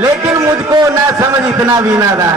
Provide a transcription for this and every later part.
लेकिन मुझको ना समझ इतना भी ना था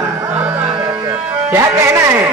क्या कहना है?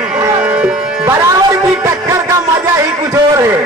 बराबर की टक्कर का मज़ा ही कुछ और है।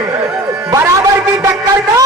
बराबर की टक्कर का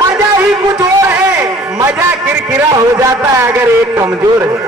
मज़ा ही कुछ और है। मज़ा किरकिरा हो जाता है अगर एक कमज़ोर है।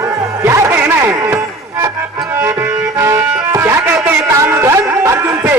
क्या कहना है? क्या कहते हैं तानुधन? अर्जुन से।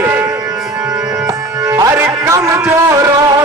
अरे कमजोरों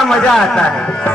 बड़ा मज़ा आता है।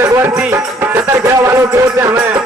रघुवंशी चतरग्रह वालों की ओर से हमें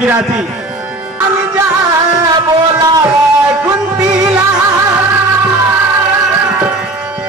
गिराती। जा बोला कुंतीला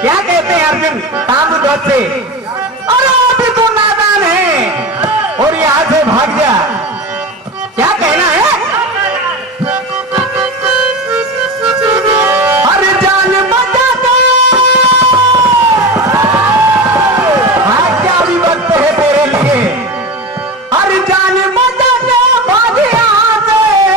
क्या कहते हैं अर्जुन? ताम्रध्वज से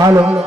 Hello.